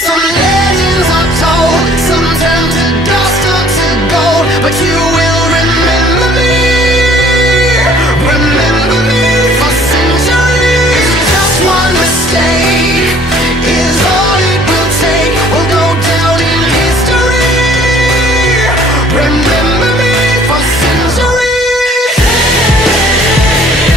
So.